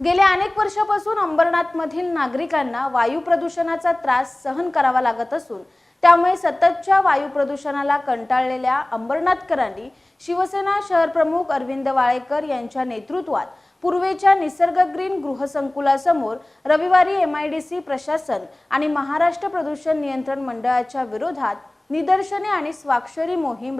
गेल्या अनेक वर्षापासून अंबरनाथमधील नागरिकांना वायू प्रदूषणाचा त्रास सहन करावा लागत असून त्यामुळे सततच्या वायू प्रदूषणाला कंटाळलेल्या अंबरनाथकरांनी शिवसेना शहर प्रमुख अरविंद वाळेकर यांच्या नेतृत्वात पूर्वेच्या निसर्ग ग्रीन गृहसंकुलासमोर रविवारी एम आय डी सी प्रशासन आणि महाराष्ट्र प्रदूषण नियंत्रण मंडळाच्या विरोधात निदर्शने आणि स्वाक्षरी मोहीम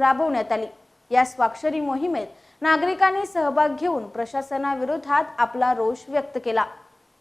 राबवण्यात आली. या स्वाक्षरी मोहिमेत नागरिकांनी सहभाग घेऊन प्रशासनाविरोधात आपला रोष व्यक्त केला.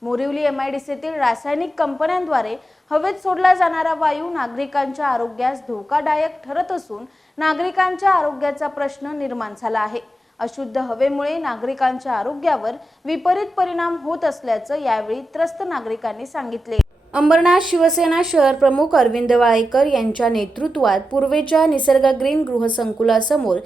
मोरिवली एम आय डी सीतील रासायनिक कंपन्यांद्वारे हवेत सोडला जाणारा वायू नागरिकांच्या आरोग्यास धोकादायक ठरत असून नागरिकांच्या आरोग्याचा प्रश्न निर्माण झाला आहे. अशुद्ध हवेमुळे नागरिकांच्या आरोग्यावर विपरीत परिणाम होत असल्याचं यावेळी त्रस्त नागरिकांनी सांगितले. अंबरनाथ शिवसेना शहर प्रमुख अरविंद वाळेकर यांच्या नेतृत्वात पूर्वेच्या निसर्ग ग्रीन गृहसंकुलासमोर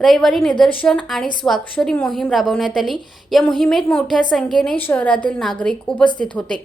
रविवारी निदर्शन आणि स्वाक्षरी मोहीम राबवण्यात आली. या मोहिमेत मोठ्या संख्येने शहरातील नागरिक उपस्थित होते.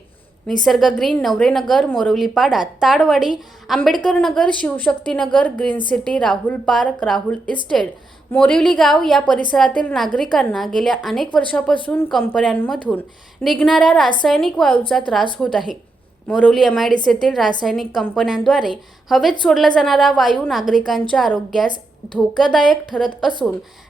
Nisarg green Navrenagar Morivalipada Tadwadi Ambedkar Nagar Shivshaktinagar green city Rahul park Rahul estate Morivali गाव या परिसरातील नागरिकांना गेल्या अनेक वर्षापासून कंपन्यांमधून निघणाऱ्या रासायनिक वायूचा त्रास होत आहे. मोरवली सीतील रासायनिक कंपन्यांद्वारे हवेत सोडला जाणारा वायू नागरिकांच्या आरोग्यास धोकादायक ठरत असून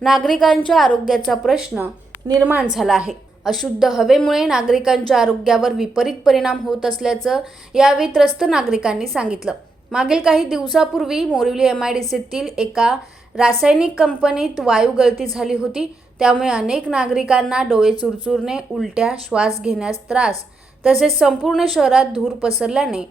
नागरिकांच्या आरोग्याचा प्रश्न निर्माण झाला आहे. अशुद्ध हवेमुळे नागरिकांच्या आरोग्यावर विपरीत परिणाम होत असल्याचं यावेळी त्रस्त नागरिकांनी सांगितलं. मागील काही दिवसापूर्वी मोरिवली सीतील एका रासायनिक कंपनीत वायू गळती झाली होती. त्यामुळे अनेक नागरिकांना डोळे चुरचुरणे उलट्या श्वास घेण्यास त्रास तसेच संपूर्ण शहरात धूर पसरल्याने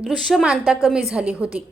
दृश्यमानता कमी झाली होती.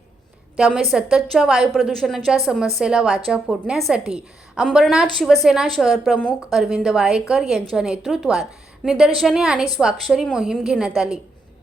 त्यामुळे सततच्या वायू प्रदूषणाच्या समस्येला वाचा फोडण्यासाठी अंबरनाथ शिवसेना शहर प्रमुख अरविंद वाळेकर यांच्या नेतृत्वात निदर्शने आणि स्वाक्षरी मोहीम घेण्यात आली.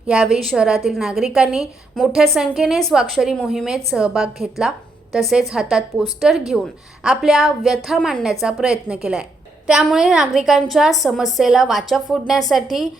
यावेळी शहरातील नागरिकांनी मोठ्या संख्येने स्वाक्षरी मोहिमेत सहभाग घेतला. तसेच हातात पोस्टर घेऊन आपल्या व्यथा मांडण्याचा प्रयत्न केलाय. त्यामुळे नागरिकांच्या समस्येला वाचा फोडण्यासाठी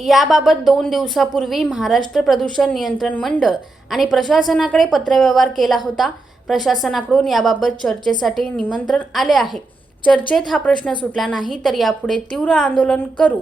याबाबत दोन दिवसापूर्वी महाराष्ट्र प्रदूषण नियंत्रण मंडळ आणि प्रशासनाकडे पत्रव्यवहार केला होता. प्रशासनाकडून याबाबत चर्चेसाठी निमंत्रण आले आहे. चर्चेत हा प्रश्न सुटला नाही तर यापुढे तीव्र आंदोलन करू.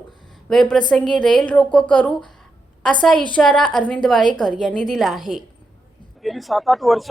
वेळप्रसंगी रेल रोको करू असा इशारा अरविंद वाळेकर यांनी दिला आहे. गेली सात आठ वर्ष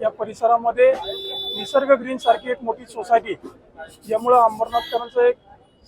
या परिसरामध्ये निसर्ग ग्रीन सारखी एक मोठी सोसायटी यामुळं अंबरनाथकरांचा एक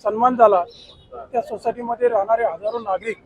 सन्मान झाला. त्या सोसायटीमध्ये राहणारे हजारो नागरिक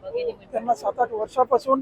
त्यांना सात आठ वर्षापासून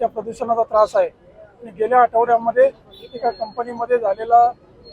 त्या प्रदूषणाचा त्रास आहे. आणि गेल्या आठवड्यामध्ये एका कंपनीमध्ये झालेला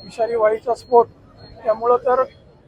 विषारी वायूचा स्फोट त्यामुळं तर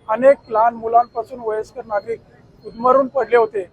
अनेक लहान मुलांपासून वयस्कर नागरिक उद्मरून पडले होते.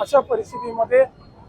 अशा परिस्थितीमध्ये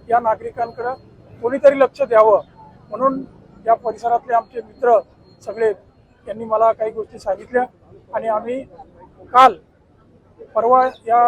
या नागरिकांकडं कोणीतरी लक्ष द्यावं म्हणून या परिसरातले आमचे मित्र सगळे यांनी मला काही गोष्टी सांगितल्या. आणि आम्ही काल परवा या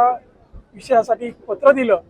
विषयासाठी पत्र दिलं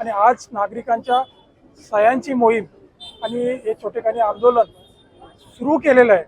आणि आज नागरिकांच्या सह्यांची मोहीम आणि हे छोटेखानी आंदोलन सुरू केलेलं आहे.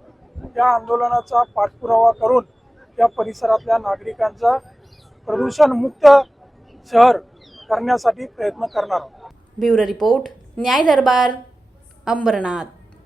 त्या आंदोलनाचा पाठपुरावा करून त्या परिसरातल्या नागरिकांचा प्रदूषणमुक्त शहर करण्यासाठी प्रयत्न करणार आहोत. ब्युरो रिपोर्ट न्याय दरबार अंबरनाथ.